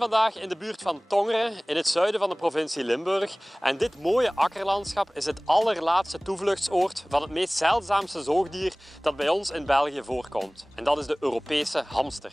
vandaag in de buurt van Tongeren, in het zuiden van de provincie Limburg. En dit mooie akkerlandschap is het allerlaatste toevluchtsoord van het meest zeldzaamste zoogdier dat bij ons in België voorkomt. En dat is de Europese hamster.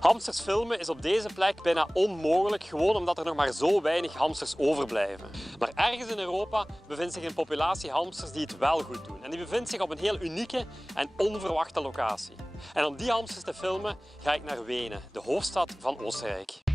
Hamsters filmen is op deze plek bijna onmogelijk, gewoon omdat er nog maar zo weinig hamsters overblijven. Maar ergens in Europa bevindt zich een populatie hamsters die het wel goed doen. En die bevindt zich op een heel unieke en onverwachte locatie. En om die hamsters te filmen ga ik naar Wenen, de hoofdstad van Oostenrijk.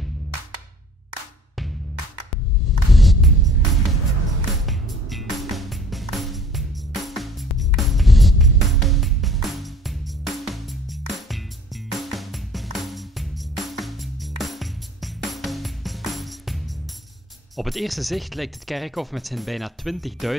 Op het eerste zicht lijkt het kerkhof met zijn bijna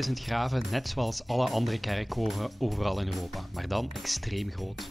20.000 graven net zoals alle andere kerkhoven overal in Europa, maar dan extreem groot.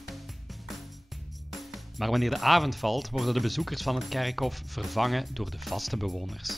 Maar wanneer de avond valt, worden de bezoekers van het kerkhof vervangen door de vaste bewoners.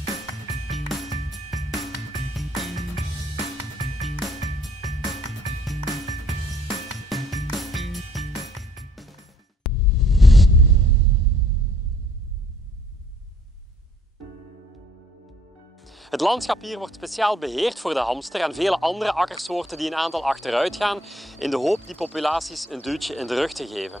Het landschap hier wordt speciaal beheerd voor de hamster en vele andere akkersoorten die een aantal achteruit gaan, in de hoop die populaties een duwtje in de rug te geven.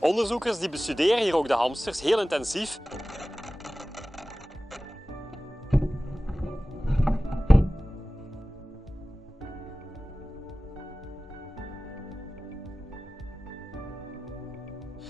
Onderzoekers die bestuderen hier ook de hamsters heel intensief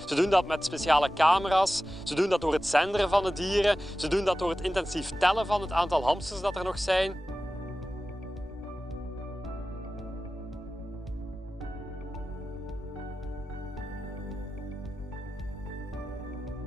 Ze doen dat met speciale camera's, ze doen dat door het zenderen van de dieren, ze doen dat door het intensief tellen van het aantal hamsters dat er nog zijn.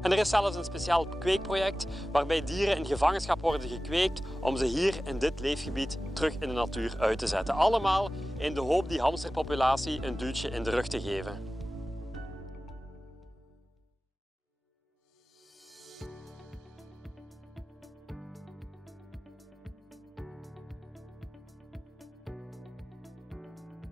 En er is zelfs een speciaal kweekproject waarbij dieren in gevangenschap worden gekweekt om ze hier in dit leefgebied terug in de natuur uit te zetten. Allemaal in de hoop die hamsterpopulatie een duwtje in de rug te geven.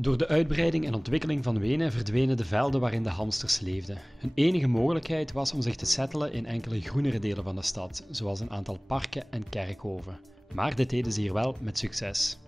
Door de uitbreiding en ontwikkeling van Wenen verdwenen de velden waarin de hamsters leefden. Hun enige mogelijkheid was om zich te settelen in enkele groenere delen van de stad, zoals een aantal parken en kerkhoven. Maar dit deden ze hier wel met succes.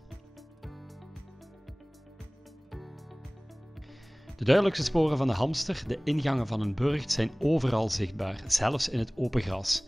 De duidelijkste sporen van de hamster, de ingangen van een burcht, zijn overal zichtbaar, zelfs in het open gras.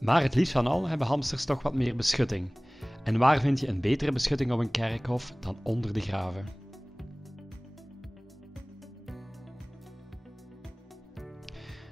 Maar het liefst van al hebben hamsters toch wat meer beschutting. En waar vind je een betere beschutting op een kerkhof dan onder de graven?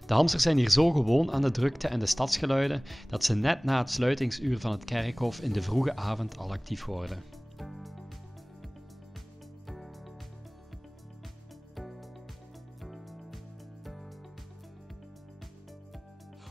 De hamsters zijn hier zo gewoon aan de drukte en de stadsgeluiden dat ze net na het sluitingsuur van het kerkhof in de vroege avond al actief worden.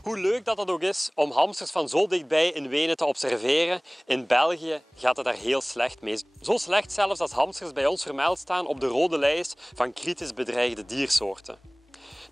Hoe leuk dat het ook is om hamsters van zo dichtbij in Wenen te observeren, in België gaat het daar heel slecht mee. Zo slecht zelfs dat hamsters bij ons vermeld staan op de rode lijst van kritisch bedreigde diersoorten.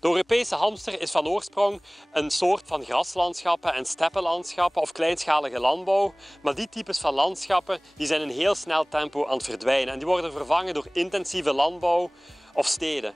De Europese hamster is van oorsprong een soort van graslandschappen en steppenlandschappen of kleinschalige landbouw. Maar die types van landschappen die zijn in heel snel tempo aan het verdwijnen en die worden vervangen door intensieve landbouw of steden.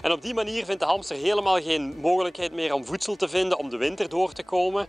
En op die manier vindt de hamster helemaal geen mogelijkheid meer om voedsel te vinden om de winter door te komen.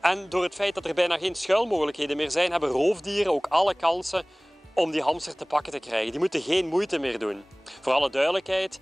En door het feit dat er bijna geen schuilmogelijkheden meer zijn, hebben roofdieren ook alle kansen om die hamster te pakken te krijgen. Die moeten geen moeite meer doen. Voor alle duidelijkheid,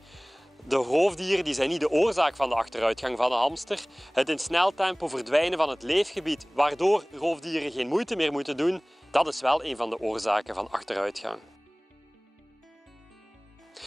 de roofdieren die zijn niet de oorzaak van de achteruitgang van de hamster. Het in snel tempo verdwijnen van het leefgebied, waardoor roofdieren geen moeite meer moeten doen, dat is wel een van de oorzaken van achteruitgang.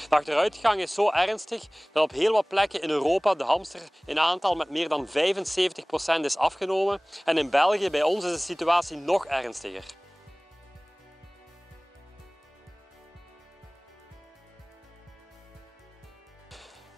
De achteruitgang is zo ernstig dat op heel wat plekken in Europa de hamster in aantal met meer dan 75% is afgenomen. En in België bij ons is de situatie nog ernstiger.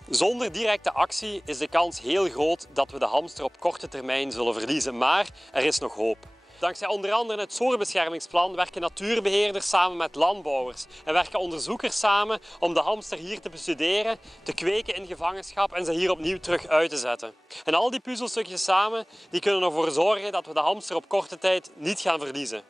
Zonder directe actie is de kans heel groot dat we de hamster op korte termijn zullen verliezen, maar er is nog hoop. Dankzij onder andere het soortbeschermingsplan werken natuurbeheerders samen met landbouwers en werken onderzoekers samen om de hamster hier te bestuderen, te kweken in gevangenschap en ze hier opnieuw terug uit te zetten. En al die puzzelstukjes samen die kunnen ervoor zorgen dat we de hamster op korte tijd niet gaan verliezen.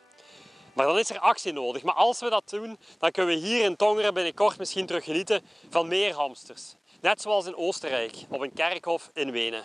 Maar dan is er actie nodig. Maar als we dat doen, dan kunnen we hier in Tongeren binnenkort misschien terug genieten van meer hamsters. Net zoals in Oostenrijk, op een kerkhof in Wenen.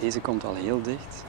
Deze komt al heel dicht.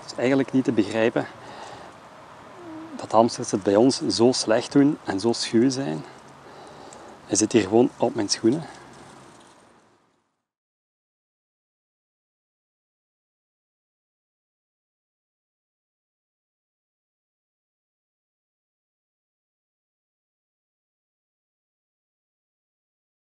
Het is eigenlijk niet te begrijpen dat hamsters het bij ons zo slecht doen en zo schuw zijn. Hij zit hier gewoon op mijn schoenen.